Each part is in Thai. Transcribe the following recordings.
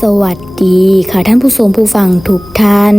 สวัสดีค่ะท่านผู้ชมผู้ฟังทุกท่าน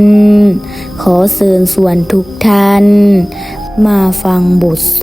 ขอเชิญส่วนทุกท่าน มาฟังบทส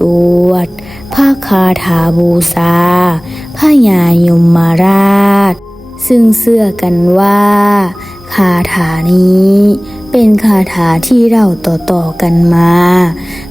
วดพระคาถาบูชาพระยายมมาราช ซึ่งเชื่อกันว่า คาถานี้ เป็นคาถาที่เราต่อๆกันมา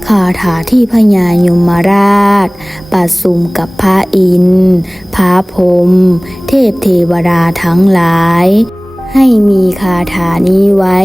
คาถาที่พญายมราชปัดสุมกับพระอินทร์พระพรหมเทพเทวดาทั้งหลาย ให้มีคาถานี้ไว้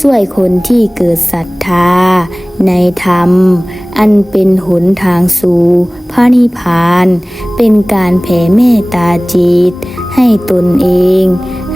ช่วยคนที่เกิดศรัทธา ในธรรม อันเป็นหนทางสู่พระนิพพาน เป็นการแผ่เมตตาจิต ให้ตนเอง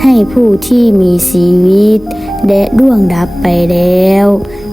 ให้ผู้ที่มีชีวิต และด้วงดับไปแล้ว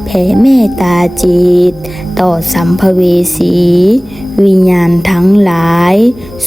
แผ่เมตตาจิต ต่อสัมภเวสี วิญญาณทั้งหลาย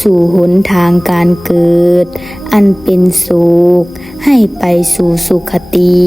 สู่หนทางการเกิด อันเป็นสุข ให้ไปสู่สุขติ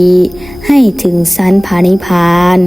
ให้ถึงสันพานิพพาน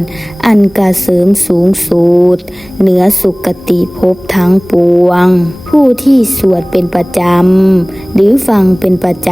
อันกระเสริมสูงสุด เหนือสุขติภพทั้งปวง ผู้ที่สวดเป็นประจำ หรือฟังเป็นประจ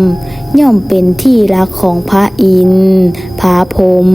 ำ ย่อมเป็นที่รักของพระอินทร์พระพรหม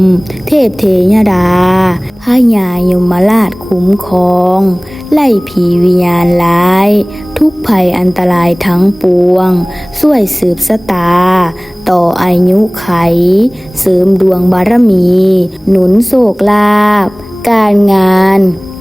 เทพเทยดา พระยายมราชคุ้มครอง ไล่ผีวิญญาณร้าย ทุกภัยอันตรายทั้งปวง ช่วยสืบสตา ต่ออายุไข เสริมดวงบารมี หนุนโศกลาภการงาน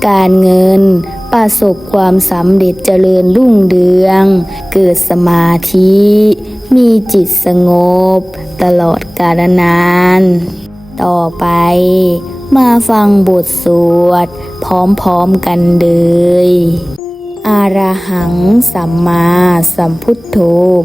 การเงินประสบความสำเร็จเจริญรุ่งเรือง เกิดสมาธิ มีจิตสงบ ตลอดกาลนาน ต่อไป มาฟังบทสวด พร้อมๆกันเลยอาระหังสัมมาสัมพุทโธ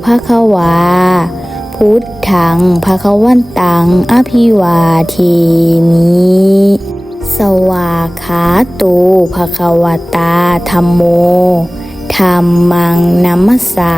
ภะคะวา พุทธังภะคะวันตัง อภิวาเทมิ สวาขาโตภะคะวตาธรรมโมธรรมังนัมสสา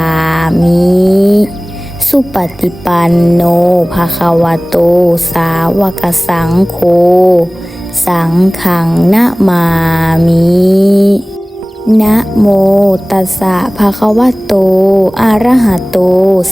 มิ สุปฏิปันโนภะคะวะโต สาวกสังโฆ สังขังนะมามินะโมตัสสะภะคะวะโต อะระหะโต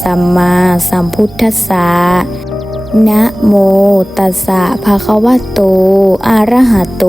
สัมมาสัมพุทธัสสะนะโมตัสสะภะคะวะโต อะระหะโต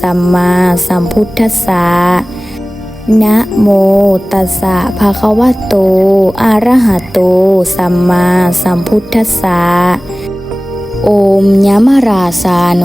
สัมมาสัมพุทธัสสะ นะโมตัสสะภะคะวะโต อะระหะโต สัมมาสัมพุทธัสสะ โอมยมราสาโน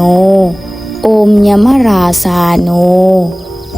โอมยมราสาโน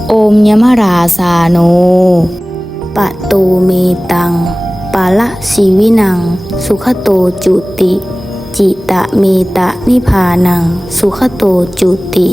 โอมยมราสาโน ปะตูเมตังปาละชีวินัง สุขโตจุติ จิตะเมตะนิพานัง สุขโตจุติ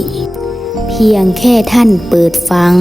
เพียงแค่ท่านเปิดฟัง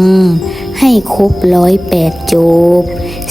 ให้ครบร้อยแปดจบ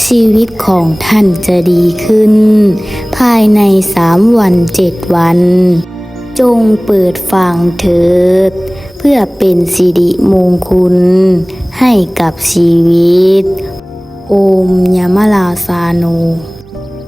ชีวิตของท่านจะดีขึ้น ภายในสามวันเจ็ดวัน จงเปิดฟังเถิด เพื่อเป็นสิริมงคลให้กับชีวิต โอมยมลาสาโน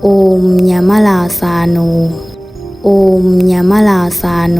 โอมยมลาสาโน โอมยมลาสาโน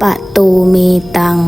ปะตูเมตัง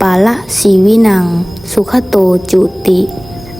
ปาละชีวินัง สุขโตจุติ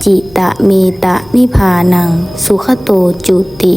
จิตะเมตะนิพานัง สุขโตจุติ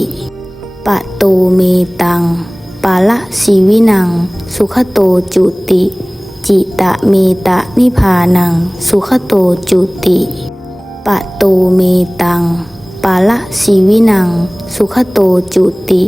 ปะโตเมตัง ปาละชีวินัง สุขโตจุติ จิตะเมตะนิพานัง สุขโตจุติปะโตเมตัง ปาละชีวินัง สุขโตจุติ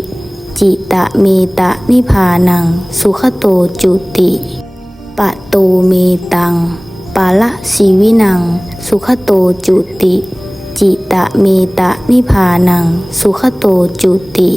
จิตะเมตะนิพานัง สุขโตจุติ ปะโตเมตัง ปาละชีวินัง สุขโตจุติ จิตะเมตะนิพานัง สุขโตจุติ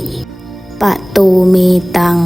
ปะโตเมตัง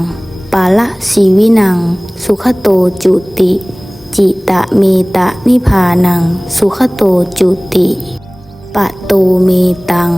ปาละชีวินัง สุขโตจุติ จิตะเมตะนิพานัง สุขโตจุติ ปะโตเมตัง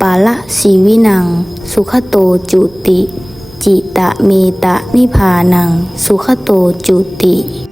ปาละชีวินัง สุขโตจุติจิตะเมตะนิพานัง สุขโตจุติ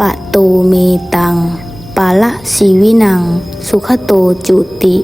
ปะตูเมตัง ปาละชีวินัง สุขโตจุติ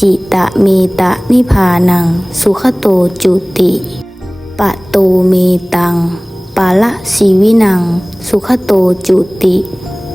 จิตะเมตะนิพานัง สุขโตจุติ ปะตูเมตัง ปาละชีวินัง สุขโตจุติ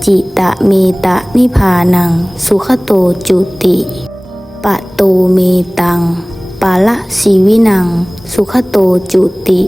จิตะเมตะนิพานัง สุขโตจุติ ปะตูเมตังปปาละสีวินัง สุขโตจุติ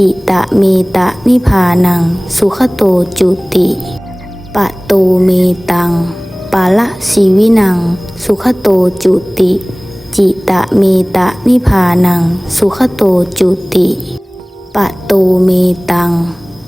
จิตะเมตะนิพพานัง สุขโตจุติ ปะโตเมตัง ปาละสีวินัง สุขโตจุติ จิตะเมตะนิพพานัง สุขโตจุติ ปะโตเมตัง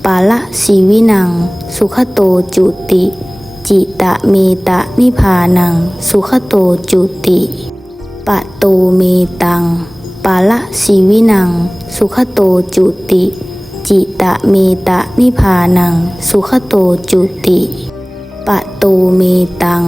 ปาละสีวินัง สุขโตจุติ จิตะเมตะนิพพานัง สุขโตจุติ ปะโตเมตัง ปาละสีวินัง สุขโตจุติ จิตะเมตะนิพพานัง สุขโตจุติปะโตเมตัง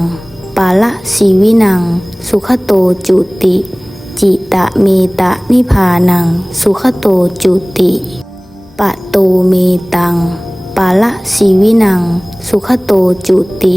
ปาละสีวินัง สุขโตจุติ จิตะเมตะนิพพานัง สุขโตจุติปะโตเมตัง ปาละสีวินัง สุขโตจุติ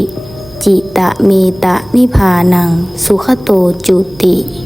จิตะเมตะนิพพานัง สุขโตจุติ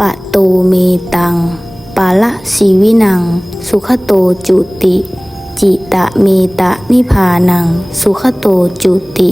ปะโตเมตัง ปาละสีวินัง สุขโตจุติ จิตะเมตะนิพพานัง สุขโตจุติ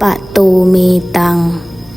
ปะโตเมตัง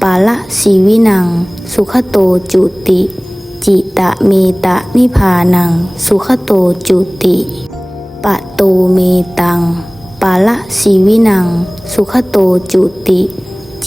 ปาละสีวินัง สุขโตจุติ จิตะเมตะนิพพานัง สุขโตจุติ ปะโตเมตัง ปาละสีวินัง สุขโตจุติ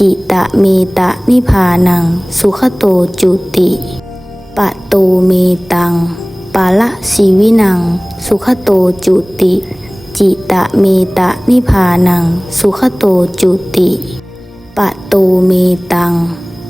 จิตะเมตะนิพพานัง สุขโตจุติ ปะโตเมตัง ปาละสีวินัง สุขโตจุติ จิตะเมตะนิพพานัง สุขโตจุติ ปะโตเมตัง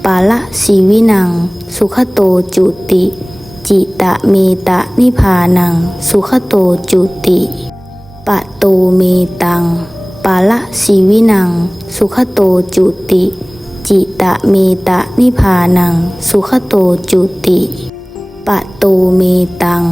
ปาละสีวินัง สุขโตจุติ จิตะเมตะนิพพานัง สุขโตจุติ ปะโตเมตัง ปาละสีวินัง สุขโตจุติ จิตะเมตะนิพพานัง สุขโตจุติปะโตเมตัง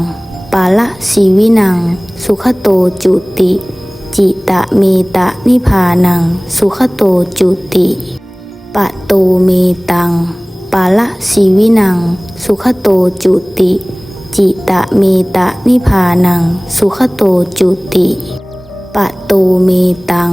ปาละสีวินัง สุขโตจุติ จิตะเมตะนิพพานัง สุขโตจุติปะโตเมตัง ปาละสีวินัง สุขโตจุติ จิตะเมตะนิพพานัง สุขโตจุติ ปะโตเมตัง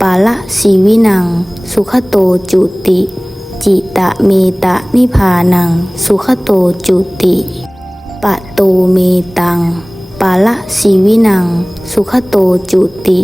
ปาละสีวินัง สุขโตจุติ จิตะเมตะนิพพานัง สุขโตจุติ ปะโตเมตัง ปาละสีวินัง สุขโตจุติ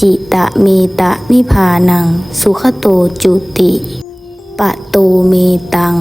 จิตะเมตะนิพพานัง สุขโตจุติ ปะโตเมตัง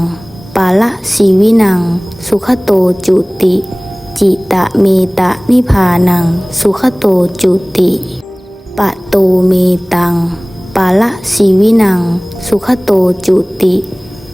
ปาละสีวินัง สุขโตจุติ จิตะเมตะนิพพานัง สุขโตจุติ ปะโตเมตัง ปาละสีวินัง สุขโตจุติ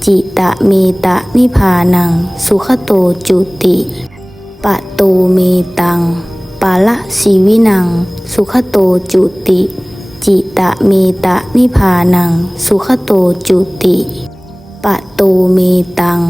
จิตะเมตะนิพพานัง สุขโตจุติ ปะโตเมตัง ปาละสีวินัง สุขโตจุติ จิตะเมตะนิพพานัง สุขโตจุติ ปะโตเมตัง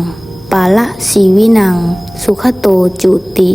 ปาละสีวินัง สุขโตจุติ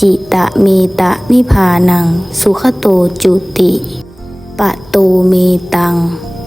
จิตะเมตะนิพพานัง สุขโตจุติปะโตเมตัง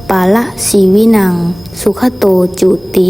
ปาละสีวินัง สุขโตจุติ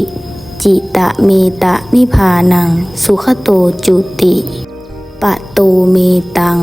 จิตะเมตะนิพพานัง สุขโตจุติปะโตเมตัง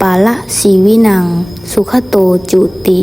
ปาละสีวินัง สุขโตจุติ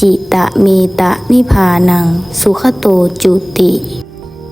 จิตะเมตะนิพพานัง สุขโตจุติ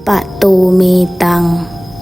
ปะโตเมตัง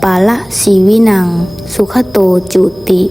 ปาละสีวินัง สุขโตจุติ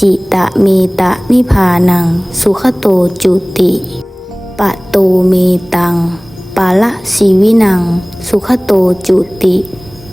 จิตะเมตะนิพพานัง สุขโตจุติ ปะโตเมตัง ปาละสีวินัง สุขโตจุติ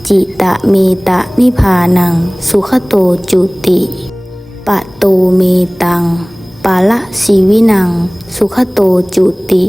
จิตะเมตะนิพพานัง สุขโตจุติ ปะโตเมตัง ปาละสีวินัง สุขโตจุติ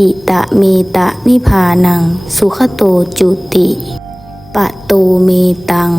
จิตะเมตะนิพพานัง สุขโตจุติ ปะโตเมตัง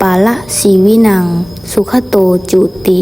ปาละสีวินัง สุขโตจุติ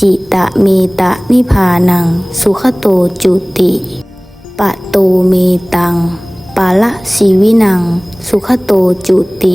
จิตะเมตะนิพพานัง สุขโตจุติ ปะโตเมตัง ปาละสีวินัง สุขโตจุติ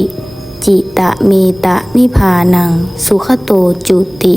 จิตะเมตะนิพพานัง สุขโตจุติ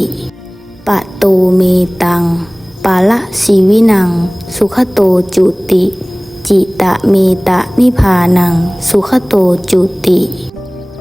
ปะโตเมตัง ปาละสีวินัง สุขโตจุติ จิตะเมตะนิพพานัง สุขโตจุติ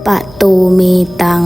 ปะโตเมตัง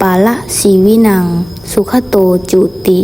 ปาละสีวินัง สุขโตจุติ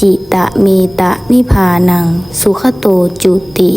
จิตะเมตะนิพพานัง สุขโตจุติ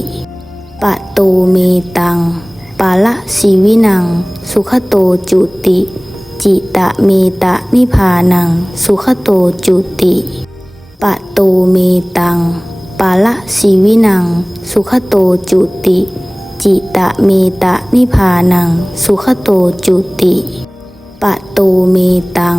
ปะโตเมตัง ปาละสีวินัง สุขโตจุติ จิตะเมตะนิพพานัง สุขโตจุติ ปะโตเมตัง ปาละสีวินัง สุขโตจุติ จิตะเมตะนิพพานัง สุขโตจุติ ปะโตเมตัง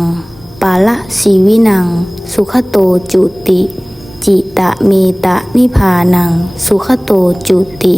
ปาละสีวินัง สุขโตจุติ จิตะเมตะนิพพานัง สุขโตจุติ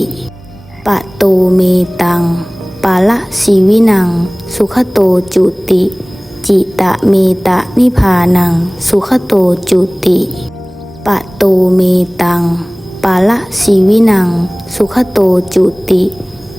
ปะโตเมตัง ปาละสีวินัง สุขโตจุติ จิตะเมตะนิพพานัง สุขโตจุติ ปะโตเมตัง ปาละสีวินัง สุขโตจุติ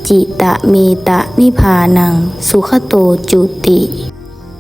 จิตะเมตะนิพพานัง สุขโตจุติ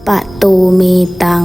ปะโตเมตัง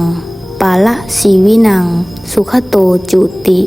ปาละสีวินัง สุขโตจุติ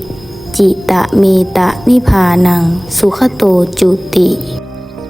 จิตะเมตะนิพพานัง สุขโตจุติ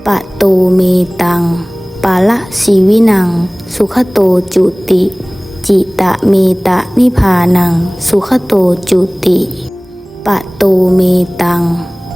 ปะโตเมตัง ปาละสีวินัง สุขโตจุติ จิตะเมตะนิพพานัง สุขโตจุติปะโตเมตัง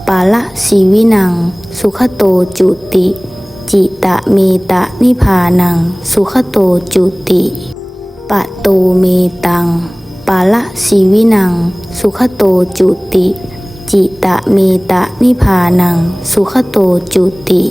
ปาละสีวินัง สุขโตจุติ จิตะเมตะนิพพานัง สุขโตจุติปะโตเมตัง ปาละสีวินัง สุขโตจุติ จิตะเมตะนิพพานัง สุขโตจุติ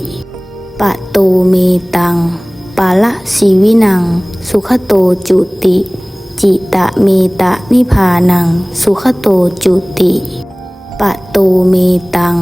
ปะโตเมตัง ปาละสีวินัง สุขโตจุติ จิตะเมตะนิพพานัง สุขโตจุติ ปะโตเมตัง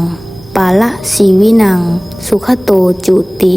ปาละสีวินัง สุขโตจุติ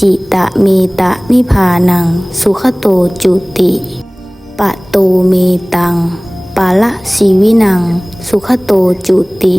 จิตะเมตะนิพพานัง สุขโตจุติ ปะโตเมตัง ปาละสีวินัง สุขโตจุติ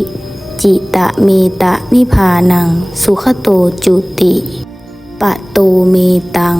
จิตะเมตะนิพพานัง สุขโตจุติ ปะโตเมตัง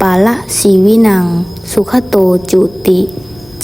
ปาละสีวินัง สุขโตจุติ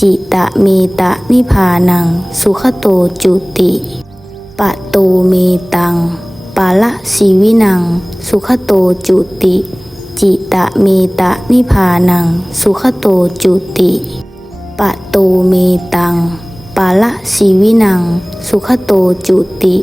จิตะเมตะนิพพานัง สุขโตจุติ ปะโตเมตัง ปาละสีวินัง สุขโตจุติ จิตะเมตะนิพพานัง สุขโตจุติ ปะโตเมตัง ปาละสีวินัง สุขโตจุติ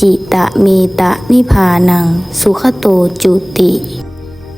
จิตะเมตะนิพพานัง สุขโตจุติ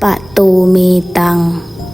ปะโตเมตัง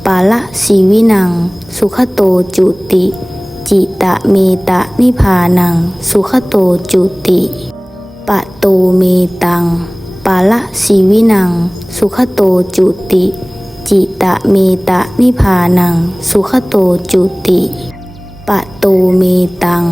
ปาละสีวินัง สุขโตจุติ จิตะเมตะนิพพานัง สุขโตจุติปะโตเมตัง ปาละสีวินัง สุขโตจุติ จิตะเมตะนิพพานัง สุขโตจุติ ปะโตเมตัง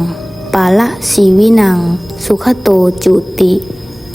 ปาละสีวินัง สุขโตจุติ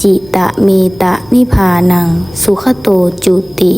จิตะเมตะนิพพานัง สุขโตจุติ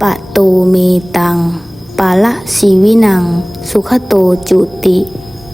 ปะโตเมตัง ปาละสีวินัง สุขโตจุติ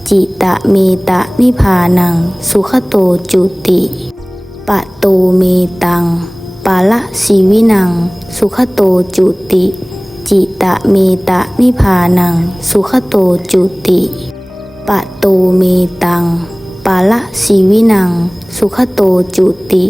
จิตะเมตะนิพพานัง สุขโตจุติ ปะโตเมตัง ปาละสีวินัง สุขโตจุติ จิตะเมตะนิพพานัง สุขโตจุติ ปะโตเมตัง ปาละสีวินัง สุขโตจุติ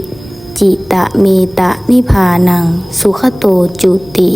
จิตะเมตะนิพพานัง สุขโตจุติ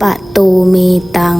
ปะโตเมตัง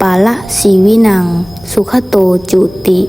ปาละสีวินัง สุขโตจุติ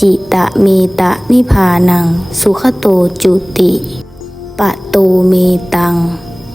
จิตะเมตะนิพพานัง สุขโตจุติ ปะโตเมตัง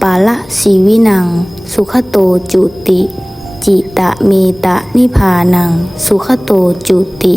ปาละสีวินัง สุขโตจุติ จิตะเมตะนิพพานัง สุขโตจุติ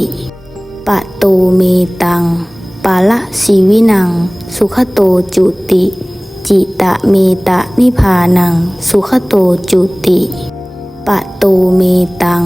ปะโตเมตัง ปาละสีวินัง สุขโตจุติ จิตะเมตะนิพพานัง สุขโตจุติปะโตเมตัง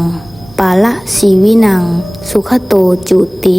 ปาละสีวินัง สุขโตจุติ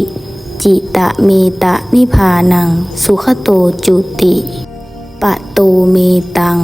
จิตะเมตะนิพพานัง สุขโตจุติ ปะโตเมตัง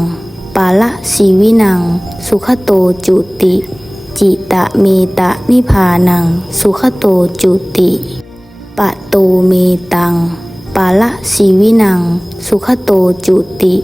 ปาละสีวินัง สุขโตจุติ จิตะเมตะนิพพานัง สุขโตจุติ ปะโตเมตัง ปาละสีวินัง สุขโตจุติ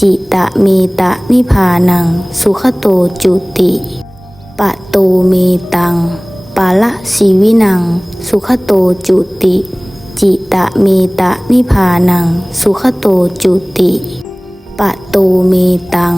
จิตะเมตะนิพพานัง สุขโตจุติ ปะโตเมตัง ปาละสีวินัง สุขโตจุติ ตะเมตะนิพานัง สุขโตจุติปะโตเมตัง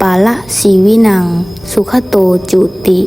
ปาละสีวินัง สุขโตจุติ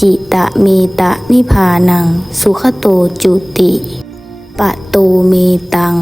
จิตะเมตะนิพานัง สุขโตจุติปะโตเมตัง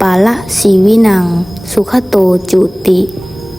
ปาละสีวินัง สุขโตจุติ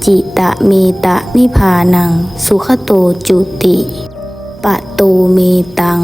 จิตะเมตะนิพพานัง สุขโตจุติปะโตเมตัง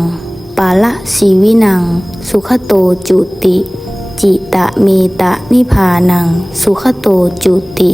ปาละสีวินัง สุขโตจุติ จิตะเมตะนิพพานัง สุขโตจุติ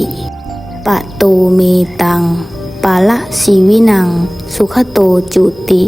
ปะโตเมตัง ปาละสีวินัง สุขโตจุติ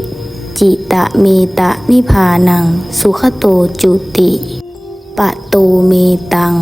จิตะเมตะนิพพานัง สุขโตจุติ ปะโตเมตัง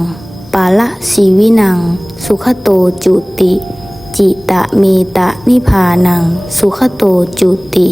ปาละสีวินัง สุขโตจุติ จิตะเมตะนิพพานัง สุขโตจุติ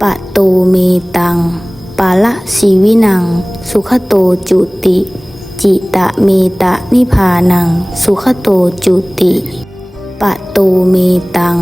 ปะโตเมตังาละสีวินัง สุขโตจุติ จิตะเมตะนิพพานัง สุขโตจุติปะโตเมตัง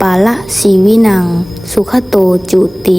ปาละสีวินัง สุขโตจุติ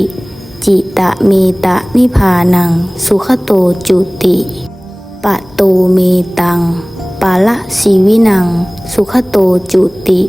จิตะเมตะนิพพานัง สุขโตจุติปะโตเมตัง ปาละสีวินัง สุขโตจุติ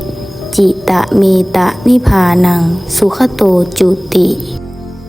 จิตะเมตะนิพพานัง สุขโตจุติ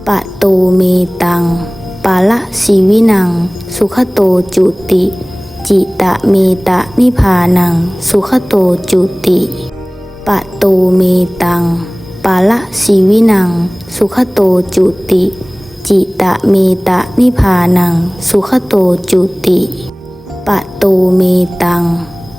ปะโตเมตัง ปาละสีวินัง สุขโตจุติ จิตะเมตะนิพพานัง สุขโตจุติ ปะโตเมตัง ปาละสีวินัง สุขโตจุติ จิตะเมตะนิพพานัง สุขโตจุติ ปะโตเมตัง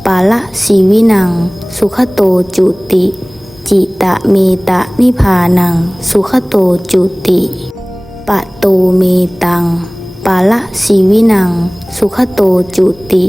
ปาละสีวินัง สุขโตจุติ จิตะเมตะนิพพานัง สุขโตจุติ ปะโตเมตัง ปาละสีวินัง สุขโตจุติ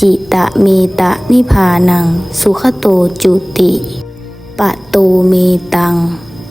จิตะเมตะนิพพานัง สุขโตจุติ ปะโตเมตัง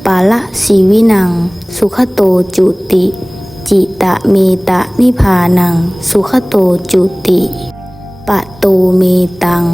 ปาละสีวินัง สุขโตจุติ จิตะเมตะนิพพานัง สุขโตจุติ ปะโตเมตัง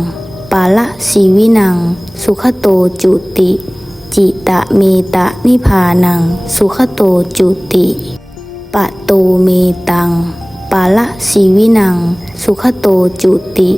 าละสีวินัง สุขโตจุติ จิตะเมตะนิพพานัง สุขโตจุติปะโตเมตัง ปาละสีวินัง สุขโตจุติ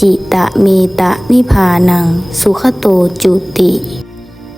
จิตะเมตะนิพพานัง สุขโตจุติ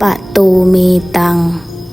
ปะโตเมตัง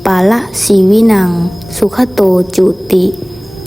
ปาละสีวินัง สุขโตจุติ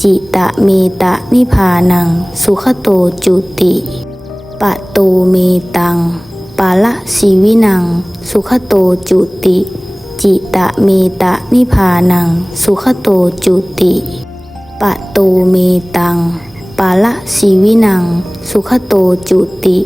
จิตะเมตะนิพพานัง สุขโตจุติ ปะโตเมตัง ปาละสีวินัง สุขโตจุติ จิตะเมตะนิพพานัง สุขโตจุติ ปะโตเมตัง ปาละสีวินัง สุขโตจุติ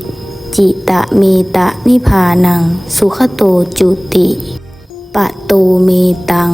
จิตะเมตะนิพพานัง สุขโตจุติ ปะโตเมตัง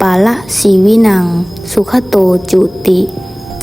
ปาละสีวินัง สุขโตจุติ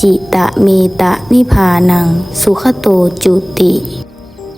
จิตะเมตะนิพพานัง สุขโตจุติ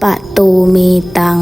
ปะโตเมตัง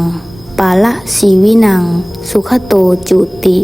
ปาละสีวินัง สุขโตจุติ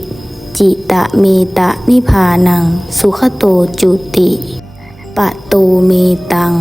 จิตะเมตะนิพพานัง สุขโตจุติ ปะโตเมตัง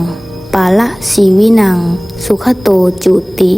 ปาละสีวินัง สุขโตจุติ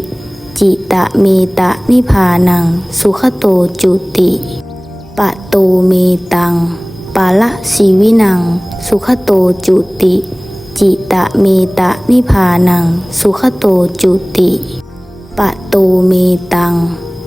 จิตะเมตะนิพพานัง สุขโตจุติ ปะโตเมตังาละสีวินัง สุขโตจุติ จิตะเมตะนิพพานัง สุขโตจุติปะโตเมตัง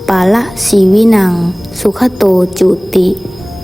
ปาละสีวินัง สุขโตจุติ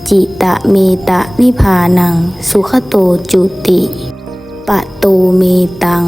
จิตะเมตะนิพพานัง สุขโตจุติปะโตเมตัง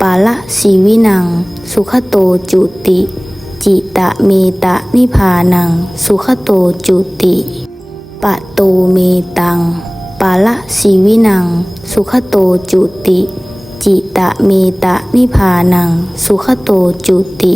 ปาละสีวินัง สุขโตจุติ จิตะเมตะนิพพานัง สุขโตจุติ ปะโตเมตัง ปาละสีวินัง สุขโตจุติ จิตะเมตะนิพพานัง สุขโตจุติ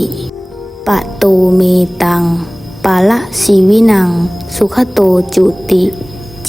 ปะโตเมตัง ปาละสีวินัง สุขโตจุติ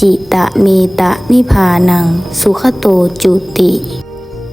จิตะเมตะนิพพานัง สุขโตจุติ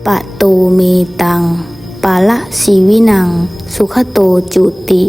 ปะโตเมตัง ปาละสีวินัง สุขโตจุติ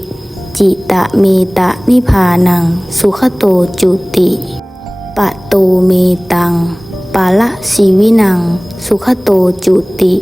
จิตะเมตะนิพพานัง สุขโตจุติ ปะโตเมตัง ปาละสีวินัง สุขโตจุติ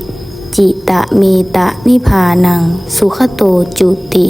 จิตะเมตะนิพพานัง สุขโตจุติ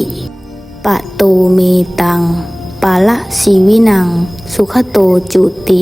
ปะโตเมตัง ปาละสีวินัง สุขโตจุติ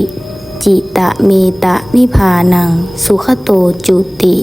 จิตะเมตะนิพพานัง สุขโตจุติ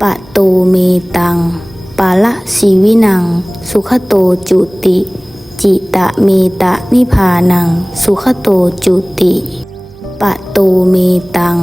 ปะโตเมตังาละสีวินัง สุขโตจุติ จิตะเมตะนิพพานัง สุขโตจุติปะโตเมตัง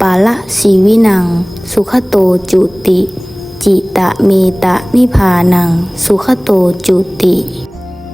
ปาละสีวินัง สุขโตจุติ จิตะเมตะนิพพานัง สุขโตจุติ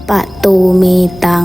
ปะโตเมตัง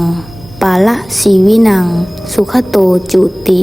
ปาละสีวินัง สุขโตจุติ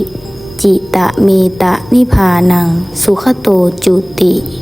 จิตะเมตะนิพพานัง สุขโตจุติ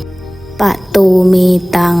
ปะโตเมตัง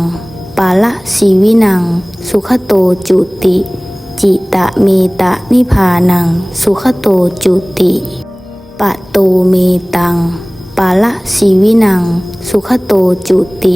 ปาละสีวินัง สุขโตจุติ จิตะเมตะนิพพานัง สุขโตจุติ ปะโตเมตัง ปาละสีวินัง สุขโตจุติ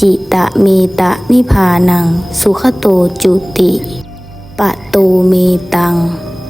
จิตะเมตะนิพพานัง สุขโตจุติ ปะโตเมตัง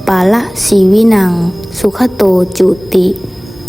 ปาละสีวินัง สุขโตจุติ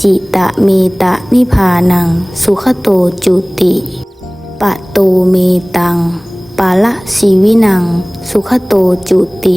จิตะเมตะนิพพานัง สุขโตจุติ ปะโตเมตัง ปาละสีวินัง สุขโตจุติ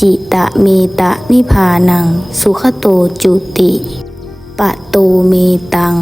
จิตะเมตะนิพพานัง สุขโตจุติ ปะโตเมตัง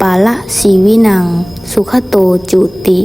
ปาละสีวินัง สุขโตจุติ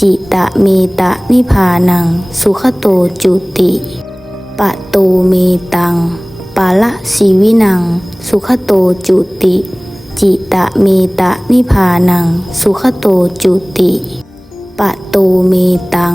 จิตะเมตะนิพพานัง สุขโตจุติ ปะโตเมตังาละสีวินัง สุขโตจุติ จิตะเมตะนิพพานัง สุขโตจุติปะโตเมตัง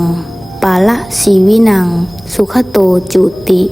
ปาละสีวินัง สุขโตจุติ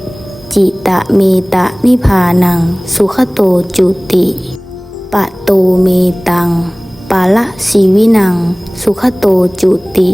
จิตะเมตะนิพพานัง สุขโตจุติปะโตเมตัง ปาละสีวินัง สุขโตจุติ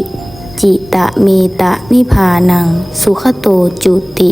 จิตะเมตะนิพพานัง สุขโตจุติ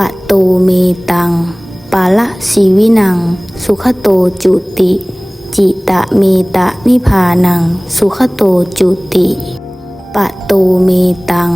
ปะโตเมตัง ปาละสีวินัง สุขโตจุติ จิตะเมตะนิพพานัง สุขโตจุติ ปะโตเมตัง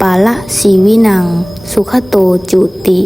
ปาละสีวินัง สุขโตจุติ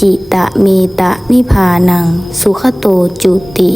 จิตะเมตะนิพพานัง สุขโตจุติ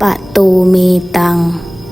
ปะโตเมตัง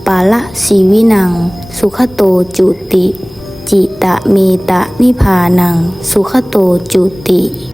ปาละสีวินัง สุขโตจุติ จิตะเมตะนิพานัง สุขโตจุติ